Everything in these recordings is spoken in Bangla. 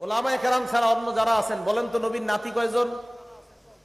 ওলামায় কেরাম ছাড়া অন্য যারা আছেন, বলেন তো নবীর নাতি কয়জন?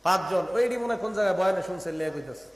পাঁচজন। ওইটি মনে কোন জায়গায় বয়ানে শুনছেন, লেগে কইতেছে।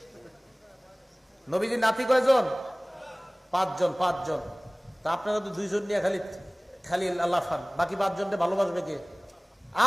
নবীজির নাতি কয়জন? পাঁচজন পাঁচজন। তা আপনারা তো দুইজন নিয়ে খালি খালি আল্লাহ খান। বাকি পাঁচজনকে ভালোবাসবে কে?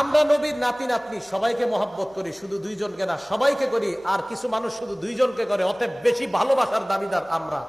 আমরা নবীর নাতি নাতনি, সবাইকে মহব্বত করি, শুধু দুইজনকে না, সবাইকে করি। আর কিছু মানুষ শুধু দুইজনকে করে, অতএব বেশি ভালোবাসার দাবিদার আমরা।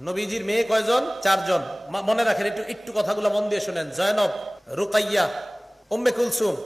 নবীজির মেয়ে কয়জন? চারজন। মনে রাখেন, একটু একটু কথাগুলো মন দিয়ে শুনেন। জয়নব রুকাইয়া, উম্মে কুলসুম।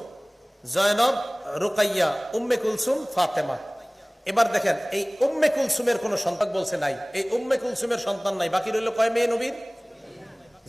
জয়নব রুকাইয়া, উম্মে কুলসুম, ফাতেমা। এবার দেখেন, এই উম্মে কুলসুমের কোন সন্তান বলছে নাই। এই উম্মে কুলসুমের সন্তান নাই। বাকি রইল কয় মেয়ে নবীর?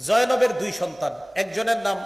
জয়নবের দুই সন্তান। একজনের নাম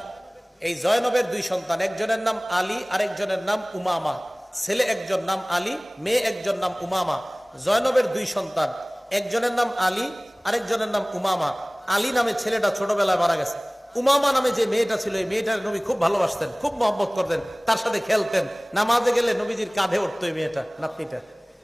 এই জয়নবের দুই সন্তান। একজনের নাম আলী, আরেকজনের নাম উমামা। ছেলে একজন নাম আলী, মেয়ে একজন নাম উমামা। জয়নবের দুই সন্তান। একজনের নাম আলী আরেকজনের নাম উমামা। আলী নামে ছেলেটা ছোটবেলায় মারা গেছে। উমামা নামে যে মেয়েটা ছিল, এই মেয়েটার নবী খুব ভালোবাসতেন, খুব মহব্বত করতেন, তার সাথে খেলতেন। নামাজে গেলে নবীজির কাঁধে উঠতো এই মেয়েটা, নাতনিটা।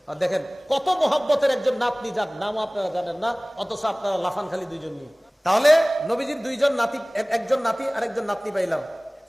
আর দেখেন, কত মহব্বতের একজন নাতনি যার নাম আপনারা জানেন না, অথচ আপনারা লাফান খালি দুইজন নিয়ে। তাহলে নবীজির দুইজন নাতি একজন নাতি আর একজন নাতনি পাইলাম।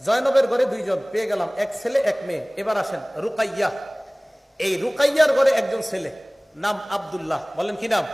জয়নবের ঘরে দুইজন, পেয়ে গেলাম এক ছেলে, এক মেয়ে। এবার আসেন রুকাইয়া। এই রুকাইয়ার ঘরে একজন ছেলে, নাম আব্দুল্লাহ। বলেন কি নাম?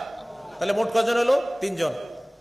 তাহলে মোট কজন হলো? তিনজন।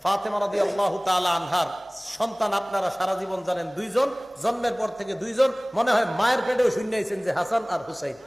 ফাতেমা রাদি আল্লাহ আনহার সন্তান আপনারা সারা জীবন জানেন দুইজন জন্মের পর থেকে দুইজন। মনে হয় মায়ের পেটেও শূন্য যে হাসান আর হুসাইন।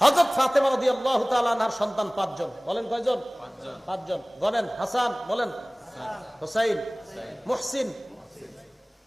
হজরত ফাতেমা রাদি আল্লাহ আনহার সন্তান পাঁচজন। বলেন কয়জন? পাঁচজন। গনেন হাসান বলেন হুসাইন মুহসিন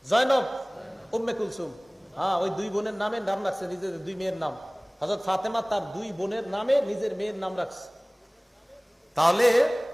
জয়নব উম্মে কুলসুম। হ্যাঁ ওই দুই বোনের নামে নাম রাখছে নিজের দুই মেয়ের নাম। হজরত ফাতেমা তার দুই বোনের নামে নিজের মেয়ের নাম রাখছে। তাহলে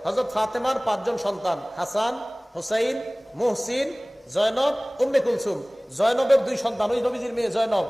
হজরত ফাতেমার পাঁচজন সন্তান, হাসান, হুসাইন, মুহসিন, জয়নব, উম্মে কুলসুম। জয়নবের দুই সন্তান, ওই নবীজির মেয়ে জয়নব।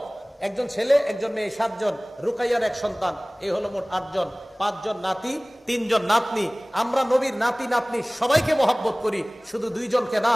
একজন ছেলে, একজন মেয়ে, সাতজন। রুকাইয়ার এক সন্তান এই হলো মোট আটজন। পাঁচজন নাতি, তিনজন নাতনি। আমরা নবীর নাতি, নাতনি সবাইকে মহব্বত করি, শুধু দুইজনকে না,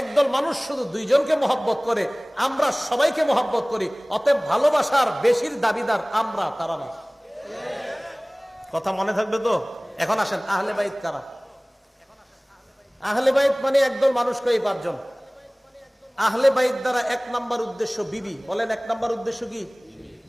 একদল মানুষ শুধু দুইজনকে মহব্বত করে, আমরা সবাইকে মহব্বত করি, অতএব ভালোবাসার বেশির দাবিদার আমরা, তারা না। কথা মনে থাকবে তো? এখন আসেন, আহলে বাইত কারা? আহলে বাইত মানে একদল মানুষকে এই পাঁচজন। আহলে বাইত দ্বারা এক নাম্বার উদ্দেশ্য বিবি। বলেন এক নাম্বার উদ্দেশ্য কি?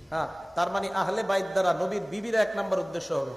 হ্যাঁ তার মানে আহলে বাইত দ্বারা নবীর বিবির এক নাম্বার উদ্দেশ্য হবে।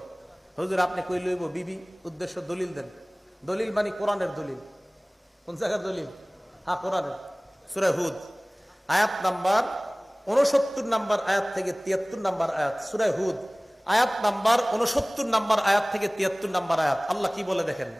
হুজুর, আপনি কই লইব? বিবি, উদ্দেশ্য দলিল দেন। দলিল মানে কোরআনের দলিল। কোন জায়গার দলিল? হ্যাঁ কোরআনের। সুরে হুদ। আয়াত নাম্বার উনসত্তর নাম্বার আয়াত থেকে তিয়াত্তর নাম্বার আয়াত। সুরে হুদ। আয়াত নাম্বার উনসত্তর নাম্বার আয়াত থেকে তিয়াত্তর নাম্বার আয়াত। আল্লাহ কি বলে দেখেন?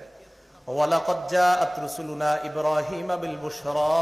ওয়ালাকাদ জাআত রুসুলুনা ইব্রাহিমা বিল বুশরা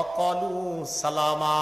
সালামা।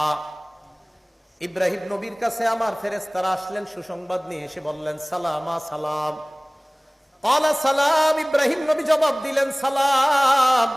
ইব্রাহিম নবীর কাছে আমার ফেরেশতারা আসলেন সুসংবাদ নিয়ে এসে বললেন, সালামা, সালাম। ক্বালা, সালাম। ইব্রাহিম নবী জবাব দিলেন, সালাম।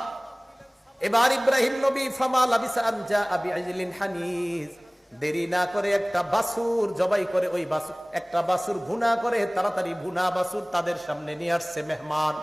এবার ইব্রাহিম নবী, ফামা লাবিসা আন জাআ বিআজলিন হানিজ দেরি না করে একটা বাসুর জবাই করে ওই বাসুর একটা বাসুর ভুনা করে, তাড়াতাড়ি ভুনা বাসুর তাদের সামনে নিয়ে আসছে মেহমান।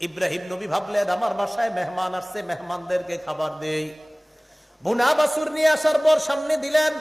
ইব্রাহিম নবী ভাবলেন, আমার বাসায় মেহমান আসছে, মেহমানদেরকে খাবার দেই। ভুনা বাসুর নিয়ে আসার পর সামনে দিলেন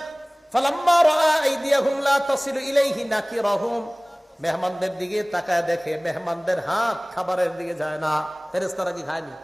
মেহমানদের দিকে তাকায় দেখে মেহমানদের হাত খাবারের দিকে যায় না। ফেরেশতারা কি খায়নি?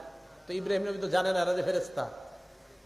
তো ইব্রাহিম নবী তো জানেন এরা যে ফেরেশতা।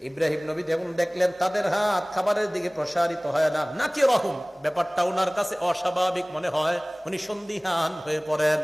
ইব্রাহিম নবী যেমন দেখলেন তাদের হাত খাবারের দিকে প্রসারিত হয় না, নাকি রহম? ব্যাপারটা ওনার কাছে অস্বাভাবিক মনে হয়, উনি সন্দিহান হয়ে পড়েন।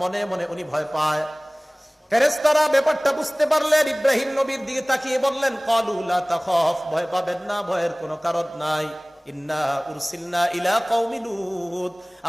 মনে মনে উনি ভয় পায়। ফেরেস্তারা ব্যাপারটা বুঝতে পারলেন, ইব্রাহিম নবীর দিকে তাকিয়ে বললেন, কলু লা তাখাফ ভয় পাবেন না, ভয়ের কোনো কারণ নাই।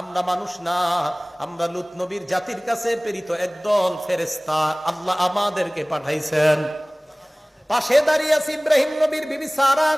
আমরা মানুষ না, আমরা জাতির কাছে প্রেরিত একদল ফেরেশতা, আল্লাহ আমাদেরকে পাঠাইছেন। পাশে দাঁড়িয়ে আছে ইব্রাহিম নবীর বিবি সারা।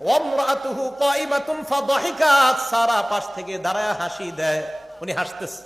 ওমরাতুহু কাইমাতুন ফাদাহিকাত। সারা পাশ থেকে দাঁড়ায় হাসি দেয়। উনি হাসতেছে।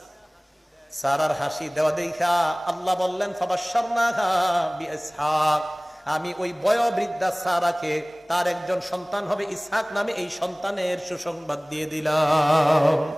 সারার হাসি দেওয়া দেখা আল্লাহ বললেন, ফাবাশশারনাহা বিইসহাক। আমি ওই বয়োবৃদ্ধা সারাকে, তার একজন সন্তান হবে ইসহাক নামে এই সন্তানের সুসংবাদ দিয়ে দিলাম।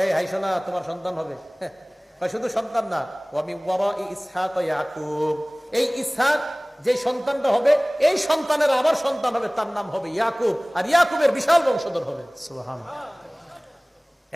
এই হাইসোনা তোমার সন্তান হবে। কয় শুধু সন্তান না। আমি ইসহাক ইয়াকুব। এই ইসহাক যে সন্তানটা হবে এই সন্তানের আবার সন্তান হবে তার নাম হবে ইয়াকুব। আর ইয়াকুবের বিশাল বংশধর হবে।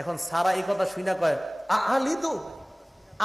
এখন সারা এই কথা শুই না কয় আলী তো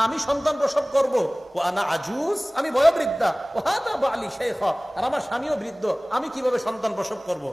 আমি সন্তান প্রসব করব। ও আনা আজুজ আমি বয়োবৃদ্ধা। ও হাদা বালি শেখ আর আমার স্বামীও বৃদ্ধ। আমি কীভাবে সন্তান প্রসব করব?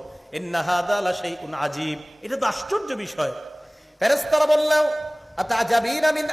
আজীব। এটা তো আশ্চর্য বিষয়। ফেরেস্তারা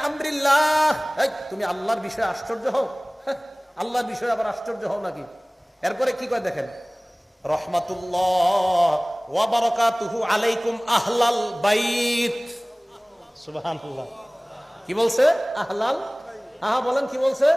আমরিল্লাহ? তুমি আল্লাহর বিষয়ে আশ্চর্য হও। আল্লাহর বিষয়ে আবার আশ্চর্য হও নাকি? এরপরে কি কয় দেখেন? রহমাতুল্লাহ ওয়া বারাকাতুহু আলাইকুম আহলাল বাইত। সুবহানাল্লাহ। কি বলছে? আহলাল? আহা বলেন কি বলছে?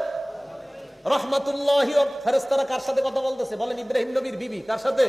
রহমাতুল্লাহি ও ফেরেশতারা কার সাথে কথা বলতেছে? বলেন ইব্রাহিম নবীর বিবি কার সাথে?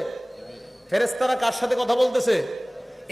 ফেরেশতারা কার সাথে কথা বলতেছে?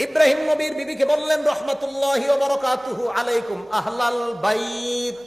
ইব্রাহিম নবীর বিবিকে বললেন রহমাতুল্লাহি ওয়া বারাকাতুহু আলাইকুম আহলাল বাইত।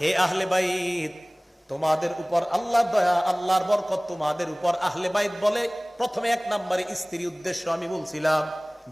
হে আহলে বাইত তোমাদের উপর আল্লাহ দয়া, আল্লাহর বরকত তোমাদের উপর আহলে বাইত বলে। প্রথমে এক নম্বরে স্ত্রী উদ্দেশ্য আমি বলছিলাম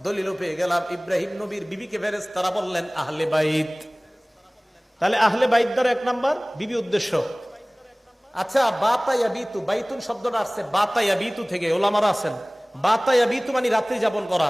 দলিল পেয়ে গেলাম, ইব্রাহিম নবীর বিবিকে ফেরেস তারা বললেন, আহলে বাইত। তাহলে আহলে বাইত দ্বারা এক নাম্বার, বিবি উদ্দেশ্য। আচ্ছা বাতায়া বিতু, বাইতুন শব্দটা আসছে, বাতায়া বিতু থেকে ওলামারা আছেন। বাতায়া বিতু মানে রাত্রি যাপন করা।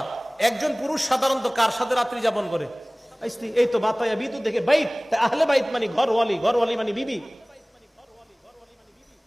একজন পুরুষ সাধারণত কার সাথে রাত্রি যাপন করে? এই তো বাতায়া বিতু থেকে বাইত। আহলে বাইত মানে ঘরওয়ালি ঘরওয়ালি মানে বিবি।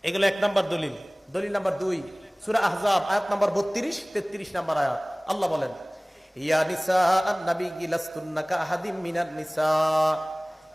এগুলো এক নাম্বার দলিল। দলিল নাম্বার দুই, সুরা আহজাব, আয়াত নাম্বার বত্রিশ, তেত্রিশ নাম্বার আয়াত। আল্লাহ বলেন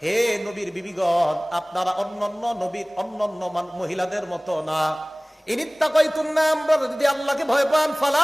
হে আপনারা মহিলাদের মতো না। যদি ভয় পান, ফালা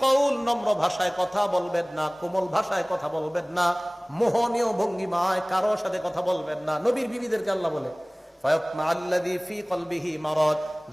কওল নম্র ভাষায় কথা বলবেন না, কোমল ভাষায় কথা বলবেন না, মোহনীয় ভঙ্গিমায় কারও সাথে কথা বলবেন না। নবীর বিবিদেরকে আল্লাহ বলে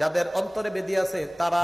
যাদের অন্তরে বেদি আছে, তারা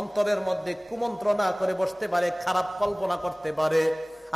অন্তরের মধ্যে কুমন্ত্রণা করে বসতে পারে, খারাপ কল্পনা করতে পারে।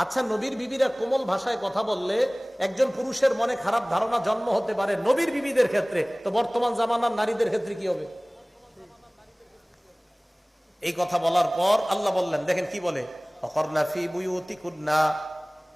আচ্ছা নবীর বিবিরা কোমল ভাষায় কথা বললে একজন পুরুষের মনে খারাপ ধারণা জন্ম হতে পারে নবীর বিবিদের ক্ষেত্রে। তো বর্তমান জামানার নারীদের ক্ষেত্রে কি হবে? এই কথা বলার পর আল্লাহ বললেন, দেখেন কি বলে? অকর্ণা ফি বুয়ুতিকুন্না।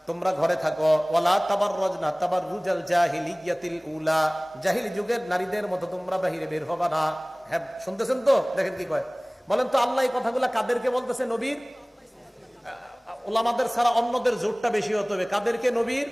তোমরা ঘরে থাকো। ওলা তাবার রজনা তাবার রুজাল জাহিলিয়াতিল উলা। জাহিলি যুগের নারীদের মতো তোমরা বাহিরে বের হবা না। হ্যাঁ শুনতেছেন তো? দেখেন কি কয়। বলেন তো আল্লাহ এই কথাগুলা কাদেরকে বলতেছে নবীর? ওলামাদের ছাড়া অন্যদের জোরটা বেশি হতে হবে। কাদেরকে নবীর?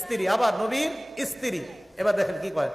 স্ত্রী। আবার নবীর স্ত্রী। এবার দেখেন কি কয়।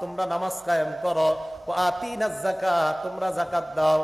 তোমরা নামাজ কায়েম করো। ওয়াতিনাজ যাকাত, তোমরা জাকাত দাও।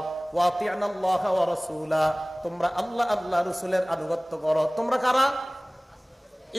তোমরা আল্লাহ আল্লাহ রাসূলের আনুগত্য করো। তোমরা কারা?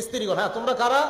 স্ত্রীগণ হ্যাঁ তোমরা কারা?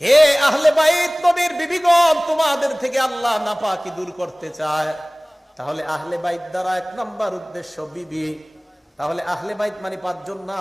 হে আহলে বাইত, নবীর বিবিগণ, তোমাদের থেকে আল্লাহ নাপাকি দূর করতে চায়। তাহলে আহলে বাইত দ্বারা এক নম্বর উদ্দেশ্য বিবি তাহলে আহলে বাইত মানে পাঁচজন না।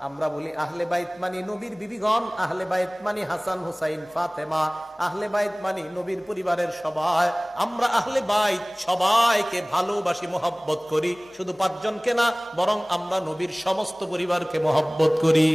আমরা বলি আহলে বাইত মানে নবীর বিবিগণ, আহলে বাইত মানে হাসান, হুসাইন, ফাতেমা, আহলে বাইত মানে নবীর পরিবারের সবাই। আমরা আহলে বাইত সবাইকে ভালোবাসি, মোহব্বত করি। শুধু পাঁচজনকে না, বরং আমরা নবীর সমস্ত পরিবারকে মোহব্বত করি।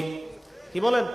কি বলেন?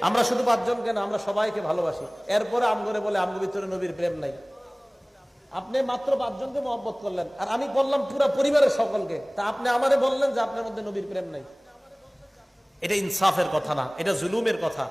আমরা শুধু পাঁচজনকে না, আমরা সবাইকে ভালোবাসি। এরপরে আমগরে বলে আমগো ভিতরে নবীর প্রেম নাই। আপনি মাত্র পাঁচজনকে মহব্বত করলেন। আর আমি বললাম পুরো পরিবারের সকলকে। তা আপনি আমারে বললেন যে আপনার মধ্যে নবীর প্রেম নাই। এটা ইনসাফের কথা না, এটা জুলুমের কথা।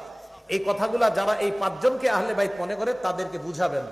এই কথাগুলা যারা এই পাঁচজনকে আহলে বাইত মনে করে, তাদেরকে বুঝাবেন।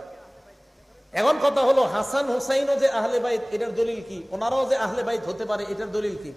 এখন কথা হলো, হাসান হুসাইনও যে আহলে বাইত, এটার দলিল কি? ওনারাও যে আহলে বাইত হতে পারে, এটার দলিল কি?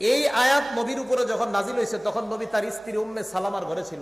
এই আয়াত নবীর উপরে যখন নাজিল হয়েছে, তখন নবী তার স্ত্রী উম্মে সালামার ঘরে ছিল।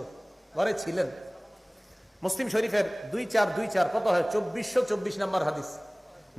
ঘরে ছিলেন। মুসলিম শরীফের দুই চার দুই চার, কত হয়? চব্বিশশো চব্বিশ নম্বর হাদিস।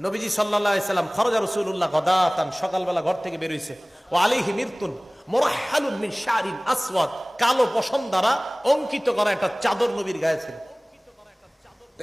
নবীজি সাল্লাম খরজা রসুল্লাহ গদাতান, সকালবেলা ঘর থেকে বেরোইছে ও আলিহি মৃত্যুন মোরাহালুন মিন শারিন আসওয়াদ, কালো পশম দ্বারা অঙ্কিত করা একটা চাদর নবীর গায়ে ছিল।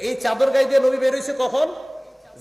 এই চাদর গায়ে দিয়ে নবী বেরোইছে কখন?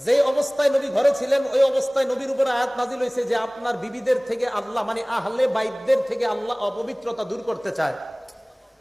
যে অবস্থায় নবী ঘরে ছিলেন, ওই অবস্থায় নবীর উপরে আয়াত নাজিল হয়েছে যে আপনার বিবিদের থেকে আল্লাহ মানে আহলে বাইদদের থেকে আল্লাহ অপবিত্রতা দূর করতে চায়।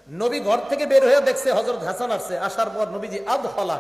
নবী ঘর থেকে বের হয়ে দেখছে হজরত হাসান আসছে। আসার পর নবীজি আদ হলা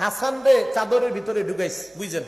হাসান রে চাদরের ভিতরে ঢুকাইস, বুঝছেন?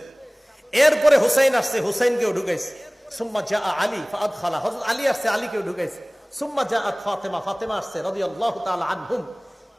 এরপরে হুসাইন আসছে, হুসাইনকেও ঢুকাইছে সুম্মা যা আলী ফাদ খালা হজরত আলী আসছে, আলীকেও ঢুকাইছে সুম্মা যা ফাতেমা ফাতেমা আসছে রদি আল্লাহ আনহুম।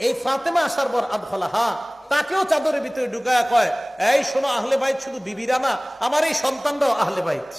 এই ফাতেমা আসার পর আদ খালা হা তাকেও চাদরের ভিতরে ঢুকায়া কয়, এই শোনো আহলে বাইত, শুধু বিবিরা না, আমার এই সন্তানরাও আহলে বাইত।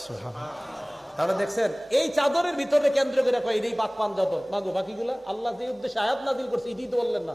তারা দেখছেন, এই চাদরের ভিতরে কেন্দ্র করে কয় এই পাক পান যত মাগো, বাকিগুলা আল্লাহ যে উদ্দেশ্যে আয়াত নাজিল করছে এটি তো বললেন না।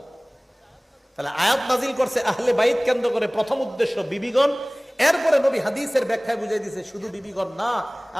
তাহলে আয়াত নাজিল করছে আহলে বাইত কেন্দ্র করে প্রথম উদ্দেশ্য বিবিগণ। এরপরে নবী হাদিসের ব্যাখ্যায় বুঝাই দিছে, শুধু বিবিগণ না,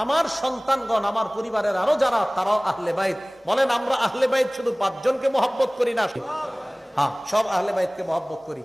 আমার সন্তানগণ, আমার পরিবারের আরও যারা, তারাও আহলে বাইত। বলেন, আমরা আহলে বাইত শুধু পাঁচজনকে মহব্বত করি না। হ্যাঁ সব আহলে বাইতকে মহব্বত করি।